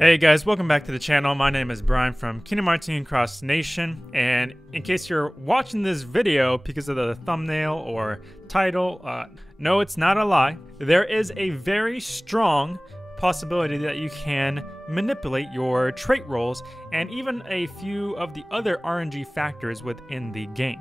Hey guys, welcome back to the channel. My name is Brian from Kingdom Hearts Union Cross Nation, and in case you're watching this video because of the thumbnail or title, uh, no, it's not a lie. There is a very strong possibility that you can manipulate your trait rolls and even a few of the other RNG factors within the game.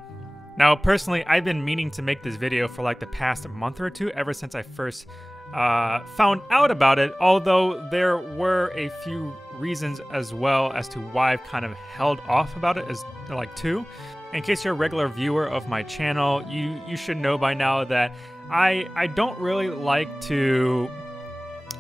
Now, personally, I've been meaning to make this video for like the past month or two, ever since I first uh, found out about it, although there were a few reasons as well as to why I've kind of held off about it as like two. In case you're a regular viewer of my channel, you you should know by now that I I don't really like to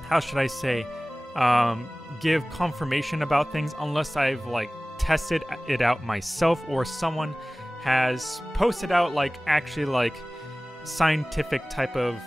how should I say um, give confirmation about things unless I've like tested it out myself or someone has posted out like actually like scientific type of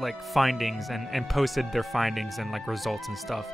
like findings and, and posted their findings and like results and stuff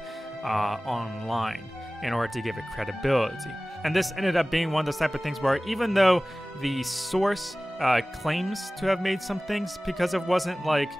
uh, online in order to give it credibility. And this ended up being one of those type of things where even though the source uh, claims to have made some things because it wasn't like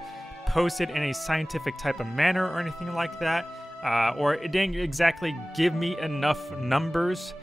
posted in a scientific type of manner or anything like that, uh, or it didn't exactly give me enough numbers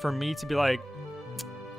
for me to be like,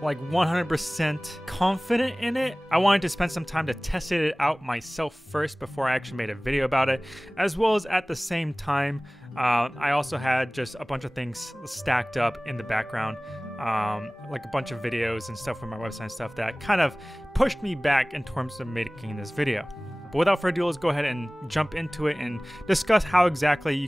like 100% confident in it. I wanted to spend some time to test it out myself first before I actually made a video about it, as well as at the same time, uh, I also had just a bunch of things stacked up in the background, um, like a bunch of videos and stuff from my website and stuff that kind of pushed me back in terms of making this video. But without further ado, let's go ahead and jump into it and discuss how exactly you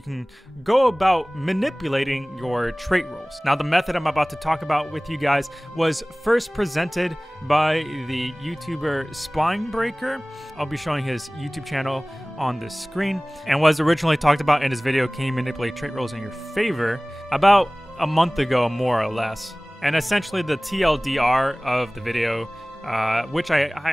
can go about manipulating your trait rolls. Now, the method I'm about to talk about with you guys was first presented by the YouTuber Spinebreaker. I'll be showing his YouTube channel on the screen and was originally talked about in his video, Can You Manipulate Trait Rolls in Your Favor? about a month ago, more or less. And essentially, the TLDR of the video uh, which I, I,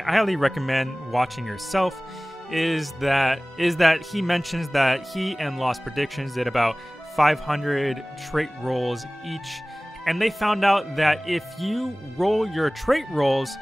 highly recommend watching yourself, is that is that he mentions that he and Lost Predictions did about 500 trait rolls each, and they found out that if you roll your trait rolls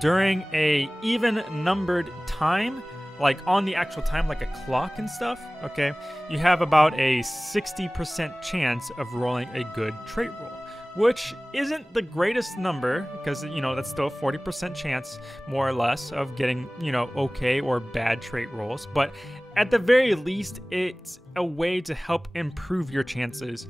during a even numbered time, like on the actual time, like a clock and stuff, okay, you have about a 60% chance of rolling a good trait roll which isn't the greatest number because you know that's still a 40% chance more or less of getting you know okay or bad trait rolls but at the very least it's a way to help improve your chances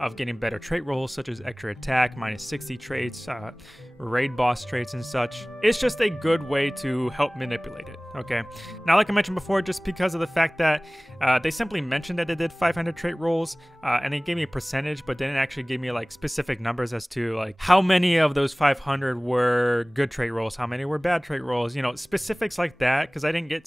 of getting better trait rolls such as extra attack, minus 60 traits, uh, raid boss traits and such. It's just a good way to help manipulate it, okay? Now, like I mentioned before, just because of the fact that uh, they simply mentioned that they did 500 trait rolls uh, and they gave me a percentage, but didn't actually give me like specific numbers as to like how many of those 500 were good trait rolls, how many were bad trait rolls, you know, specifics like that, because I didn't get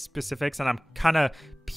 specifics and I'm kind of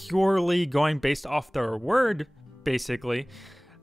purely going based off their word, basically.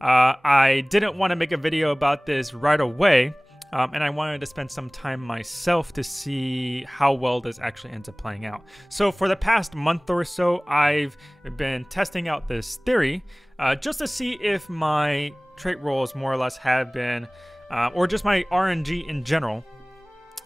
Uh, I didn't want to make a video about this right away, um, and I wanted to spend some time myself to see how well this actually ends up playing out. So for the past month or so, I've been testing out this theory uh, just to see if my trait rolls more or less have been, uh, or just my RNG in general,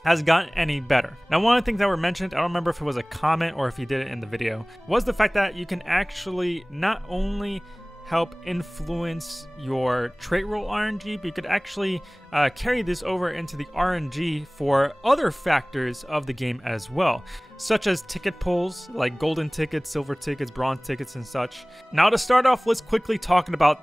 has gotten any better. Now, one of the things that were mentioned, I don't remember if it was a comment or if he did it in the video, was the fact that you can actually not only help influence your trait roll RNG, but you could actually uh, carry this over into the RNG for other factors of the game as well, such as ticket pulls like golden tickets, silver tickets, bronze tickets, and such. Now, to start off, let's quickly talk about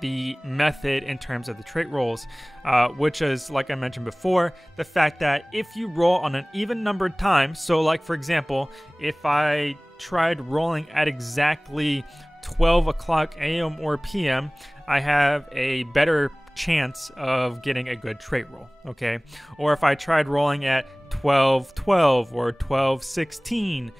the method in terms of the trait rolls, uh, which is, like I mentioned before, the fact that if you roll on an even numbered time, so like for example, if I tried rolling at exactly 12 o'clock a.m. or p.m., I have a better chance of getting a good trait roll, okay? Or if I tried rolling at 12 12 or 12 16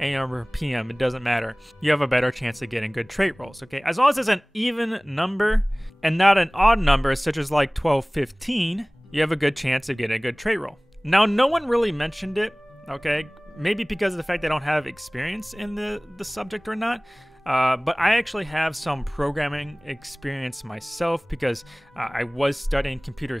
a.m. or p.m., it doesn't matter. You have a better chance of getting good trait rolls, okay? As long as it's an even number and not an odd number, such as like 12 15, you have a good chance of getting a good trait roll. Now, no one really mentioned it, okay? Maybe because of the fact they don't have experience in the, the subject or not. Uh, but I actually have some programming experience myself because uh, I was studying computer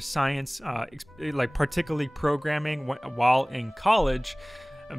science, uh, like particularly programming while in college.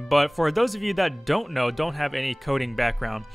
But for those of you that don't know, don't have any coding background,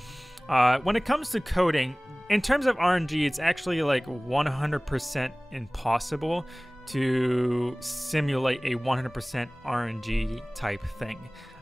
Uh, when it comes to coding, in terms of RNG, it's actually like 100% impossible to simulate a 100% RNG type thing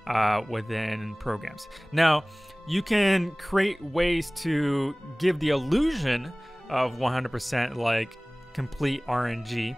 uh, within programs. Now, you can create ways to give the illusion of 100% like complete RNG.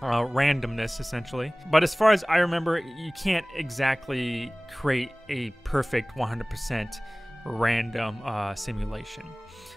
Uh, randomness essentially. But as far as I remember, you can't exactly create a perfect 100% random uh, simulation.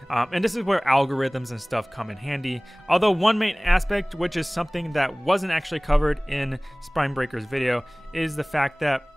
Um, and this is where algorithms and stuff come in handy. Although one main aspect, which is something that wasn't actually covered in Spinebreaker's video, is the fact that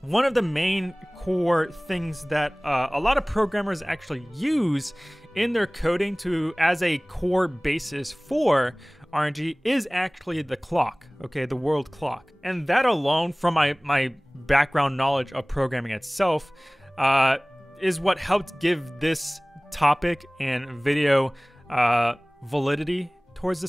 one of the main core things that uh, a lot of programmers actually use in their coding to as a core basis for RNG is actually the clock, okay, the world clock. And that alone, from my, my background knowledge of programming itself, uh, is what helped give this topic and video uh, validity towards the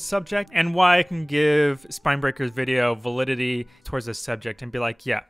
subject and why I can give Spinebreaker's video validity towards the subject and be like, yeah,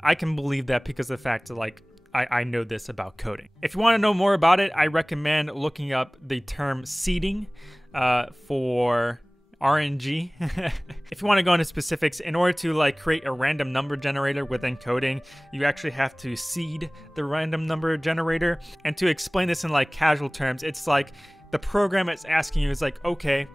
I can believe that because of the fact that like I, I know this about coding. If you want to know more about it, I recommend looking up the term seeding uh, for RNG. if you want to go into specifics, in order to like create a random number generator within coding, you actually have to seed the random number generator. And to explain this in like casual terms, it's like the program it's asking you is like, okay,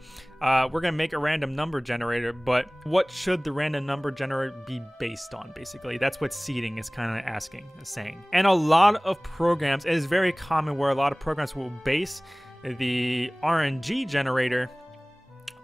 uh, we're gonna make a random number generator, but what should the random number generator be based on? Basically, that's what seeding is kind of asking, saying. And a lot of programs, it is very common where a lot of programs will base the RNG generator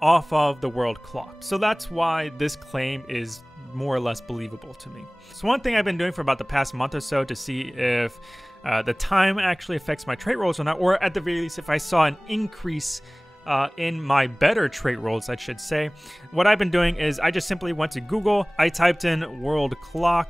off of the world clock. So that's why this claim is more or less believable to me. So one thing I've been doing for about the past month or so to see if uh, the time actually affects my trait rolls or not, or at the very least if I saw an increase uh, in my better trait rolls, I should say. What I've been doing is I just simply went to Google, I typed in world clock,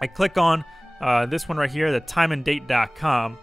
I click on uh, this one right here, the timeanddate.com,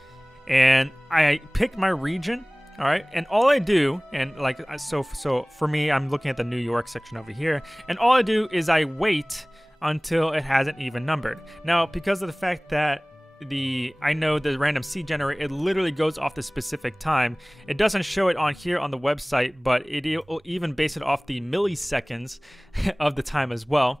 and I picked my region all right, and all I do, and like so, so for me, I'm looking at the New York section over here, and all I do is I wait until it hasn't even numbered. Now, because of the fact that the I know the random seed generator it literally goes off the specific time. It doesn't show it on here on the website, but it will even base it off the milliseconds of the time as well.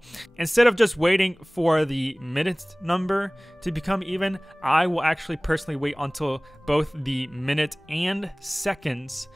Instead of just waiting for the minute number to become even, I will actually personally wait until both the minute and seconds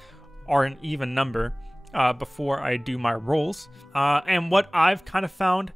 are an even number uh, before I do my rolls. Uh, and what I've kind of found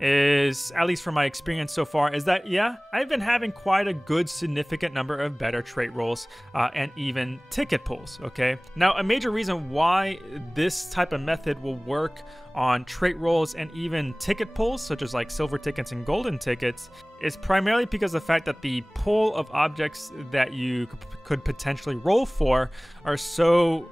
is, at least from my experience so far, is that yeah, I've been having quite a good significant number of better trait rolls uh, and even ticket pulls. Okay, now a major reason why this type of method will work on trait rolls and even ticket pulls, such as like silver tickets and golden tickets, is primarily because the fact that the pool of objects that you could potentially roll for are so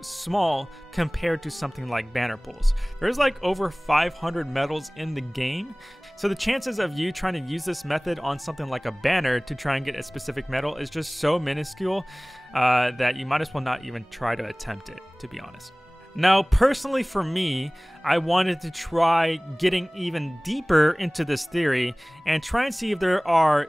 small compared to something like banner pulls. There's like over 500 medals in the game, so the chances of you trying to use this method on something like a banner to try and get a specific medal is just so minuscule uh, that you might as well not even try to attempt it, to be honest. Now, personally for me, I wanted to try getting even deeper into this theory and try and see if there are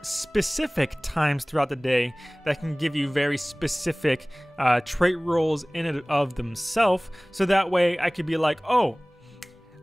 specific times throughout the day that can give you very specific uh, trait rolls in and of themselves. So that way I could be like, oh,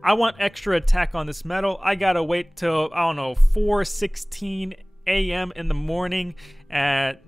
I want extra attack on this medal. I gotta wait till, I don't know, 4.16 a.m. in the morning at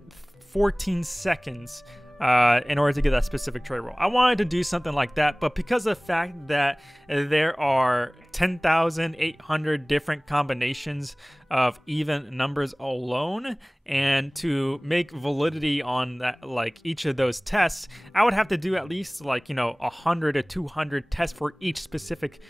14 seconds uh, in order to get that specific trait roll. I wanted to do something like that, but because of the fact that there are 10,800 different combinations of even numbers alone, and to make validity on that, like each of those tests, I would have to do at least like, you know, 100 to 200 tests for each specific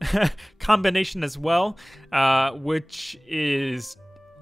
combination as well, uh, which is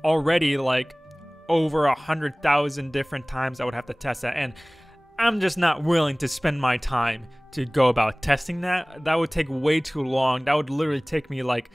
already like over a hundred thousand different times I would have to test that. And I'm just not willing to spend my time to go about testing that. That would take way too long. That would literally take me like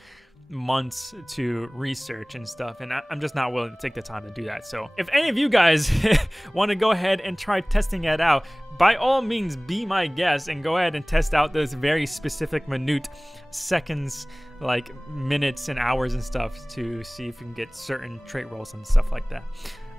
months to research and stuff and I'm just not willing to take the time to do that so if any of you guys want to go ahead and try testing it out by all means be my guest and go ahead and test out those very specific minute seconds like minutes and hours and stuff to see if you can get certain trait rolls and stuff like that.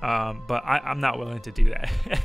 um, but I, I'm not willing to do that.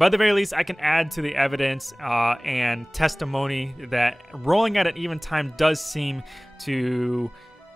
At the very least, I can add to the evidence uh, and testimony that rolling at an even time does seem to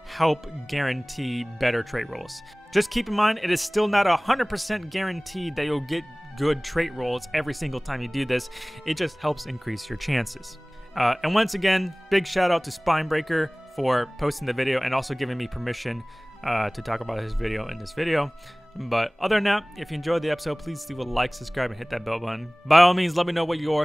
help guarantee better trait rolls. Just keep in mind, it is still not 100% guaranteed that you'll get good trait rolls every single time you do this. It just helps increase your chances. Uh, and once again, big shout out to Spinebreaker for posting the video and also giving me permission uh, to talk about his video in this video. But other than that, if you enjoyed the episode, please leave a like, subscribe, and hit that bell button. By all means, let me know what your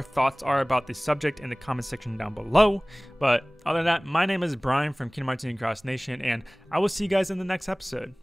thoughts are about this subject in the comment section down below. But other than that, my name is Brian from Kingdom Hearts Cross Nation, and I will see you guys in the next episode.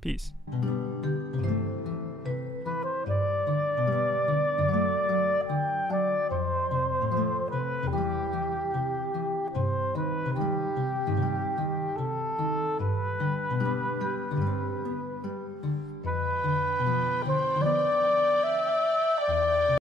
Peace.